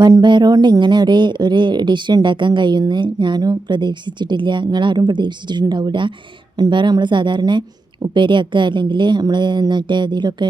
വൻപയർ കൊണ്ട് ഇങ്ങനെ ഒരു ഒരു ഡിഷ് ഉണ്ടാക്കാൻ കഴിയുമെന്ന് ഞാനും പ്രതീക്ഷിച്ചിട്ടില്ല. നിങ്ങളാരും പ്രതീക്ഷിച്ചിട്ടുണ്ടാവില്ല വൺ വൻപയർ നമ്മൾ സാധാരണ ഉപ്പേരിയാക്കുക അല്ലെങ്കിൽ നമ്മൾ മറ്റേ അതിലൊക്കെ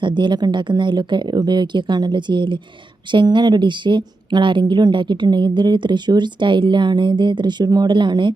സദ്യയിലൊക്കെ ഉണ്ടാക്കുന്ന അതിലൊക്കെ ഉപയോഗിക്കുകയൊക്കെയാണല്ലോ ചെയ്യൽ പക്ഷെ എങ്ങനെ ഒരു ഡിഷ് നിങ്ങൾ ആരെങ്കിലും ഉണ്ടാക്കിയിട്ടുണ്ടെങ്കിൽ ഇതൊരു തൃശ്ശൂർ സ്റ്റൈലിലാണ് ഇത് തൃശ്ശൂർ മോഡലാണ്.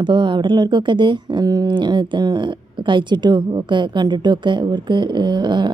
അപ്പോൾ അവിടെ ഉള്ളവർക്കൊക്കെ ഇത് കഴിച്ചിട്ടോ ഒക്കെ കണ്ടിട്ടോ ഒക്കെ ഇവർക്ക്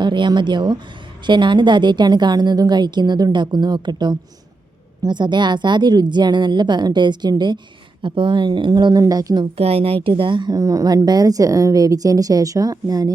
അറിയാൻ മതിയാവും. പക്ഷേ ഞാനിത് ആദ്യമായിട്ടാണ് കാണുന്നതും കഴിക്കുന്നതും ഉണ്ടാക്കുന്നതും ഒക്കെ കേട്ടോ സദ്യ അസാധ്യ രുചിയാണ് നല്ല ടേസ്റ്റ് ഉണ്ട്. അപ്പോൾ നിങ്ങളൊന്ന് ഉണ്ടാക്കി നോക്കുക അതിനായിട്ട് ഇതാ ബയർ വേവിച്ചതിന് ശേഷം ഞാൻ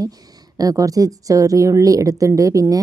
കുറച്ച് ചെറിയുള്ളി എടുത്തിട്ടുണ്ട്. പിന്നെ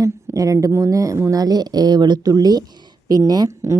രണ്ട് മൂന്ന് മൂന്നാൽ വെളുത്തുള്ളി പിന്നെ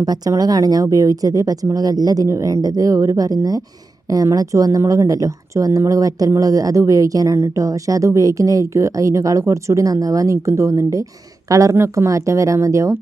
പച്ചമുളകാണ് ഞാൻ ഉപയോഗിച്ചത്. പച്ചമുളകല്ല ഇതിന് വേണ്ടത്. ഒരു പറയുന്നത് നമ്മളെ ചുവന്ന മുളകുണ്ടല്ലോ ചുവന്ന മുളക് വറ്റൽമുളക് അത് ഉപയോഗിക്കാനാണ് കേട്ടോ പക്ഷേ അത് ഉപയോഗിക്കുന്നതായിരിക്കും അതിനേക്കാൾ കുറച്ചുകൂടി നന്നാവാന്ന് എനിക്കും തോന്നുന്നുണ്ട്. കളറിനൊക്കെ മാറ്റം വരാൻ മതിയാവും.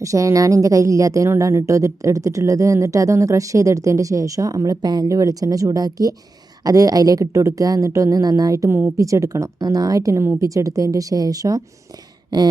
പക്ഷേ ഞാൻ എന്റെ കയ്യിൽ ഇല്ലാത്തതിന് കൊണ്ടാണ് കേട്ടോ ഇത് എടുത്തിട്ടുള്ളത്. എന്നിട്ട് അതൊന്ന് ക്രഷ് ചെയ്തെടുത്തതിന്റെ ശേഷം നമ്മൾ പാനിൽ വെളിച്ചെണ്ണ ചൂടാക്കി അത് അതിലേക്ക് ഇട്ട് കൊടുക്കുക. എന്നിട്ട് ഒന്ന് നന്നായിട്ട് മൂപ്പിച്ചെടുക്കണം. നന്നായിട്ട് തന്നെ മൂപ്പിച്ചെടുത്തതിന്റെ ശേഷം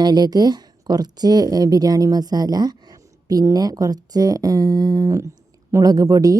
അതിലേക്ക് കുറച്ച് ബിരിയാണി മസാല പിന്നെ കുറച്ച് മുളക് പൊടി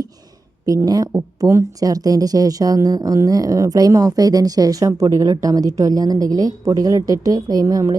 പിന്നെ ഉപ്പും ചേർത്തതിന്റെ ശേഷം ഒന്ന് ഒന്ന് ഫ്ലെയിം ഓഫ് ചെയ്തതിന് ശേഷം പൊടികൾ ഇട്ടാൽ മതി. കേട്ടോ അല്ലാന്നുണ്ടെങ്കിൽ പൊടികൾ ഇട്ടിട്ട് ഫ്ലെയിം നമ്മൾ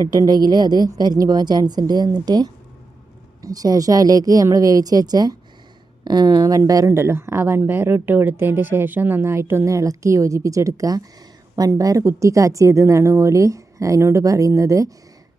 ഇട്ടിട്ടുണ്ടെങ്കിൽ അത് കരിഞ്ഞു പോകാൻ ചാൻസ് ഉണ്ട്. എന്നിട്ട് ശേഷം അതിലേക്ക് നമ്മൾ വേവിച്ച് വെച്ച വൻപയറുണ്ടല്ലോ ആ വൻപയർ ഇട്ട് കൊടുത്തതിന്റെ ശേഷം നന്നായിട്ടൊന്ന് ഇളക്കി യോജിപ്പിച്ചെടുക്കുക. വൻപയർ കുത്തി കാച്ചിയത് എന്നാണ് ഓൽ അതിനോട് പറയുന്നത്.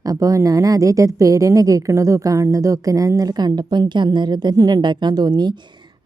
അപ്പോൾ ഞാൻ ആദ്യമായിട്ട് അത് പേര് തന്നെ കേൾക്കുന്നതും കാണുന്നതും ഒക്കെ ഞാൻ ഇന്നലെ കണ്ടപ്പോൾ എനിക്ക് അന്നേരം തന്നെ ഉണ്ടാക്കാൻ തോന്നി.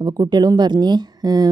അപ്പോൾ കുട്ടികളും പറഞ്ഞ്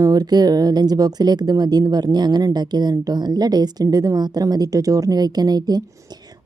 അവർക്ക് ലഞ്ച് ബോക്സിലേക്ക് ഇത് മതി എന്ന് പറഞ്ഞ് അങ്ങനെ ഉണ്ടാക്കിയതാണ് കേട്ടോ നല്ല ടേസ്റ്റ് ഉണ്ട്. ഇത് മാത്രം മതി കേട്ടോ ചോറിന് കഴിക്കാനായിട്ട്.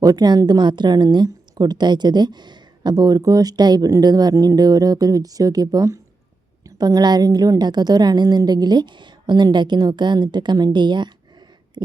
ഓർക്ക് ഞാൻ ഇത് മാത്രമാണ് ഇന്ന് കൊടുത്തയച്ചത്. അപ്പോൾ ഓർക്കും ഇഷ്ടമായി ഉണ്ടെന്ന് പറഞ്ഞിട്ടുണ്ട് ഓരോക്കെ രുചിച്ച് നോക്കിയപ്പോൾ അപ്പോൾ നിങ്ങൾ ആരെങ്കിലും ഉണ്ടാക്കാത്തവരാണെന്നുണ്ടെങ്കിൽ ഒന്ന് ഉണ്ടാക്കി നോക്കുക എന്നിട്ട് കമന്റ് ചെയ്യുക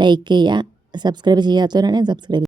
ലൈക്ക് ചെയ്യുക സബ്സ്ക്രൈബ് ചെയ്യാത്തവരാണെങ്കിൽ സബ്സ്ക്രൈബ്